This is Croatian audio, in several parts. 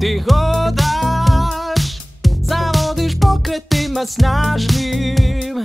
Ti hodaš, zavodiš pokretima snažnim.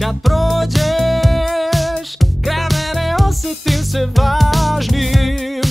Kad prođeš, kraj mene osjetim se važnim.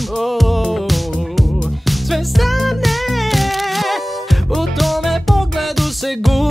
Sve stane, u tome pogledu se gubim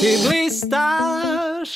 Ti blistaš,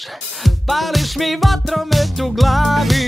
pališ mi vatromet u glavi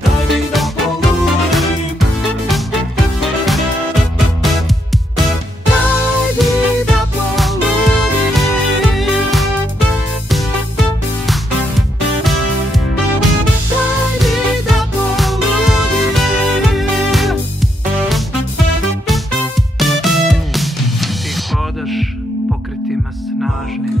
pokretima snažnim.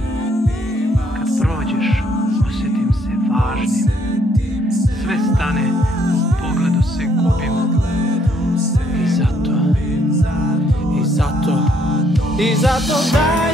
Kad prođeš osjetim se važnim. Sve stane, u pogledu se gubim. I zato, i zato, i zato daj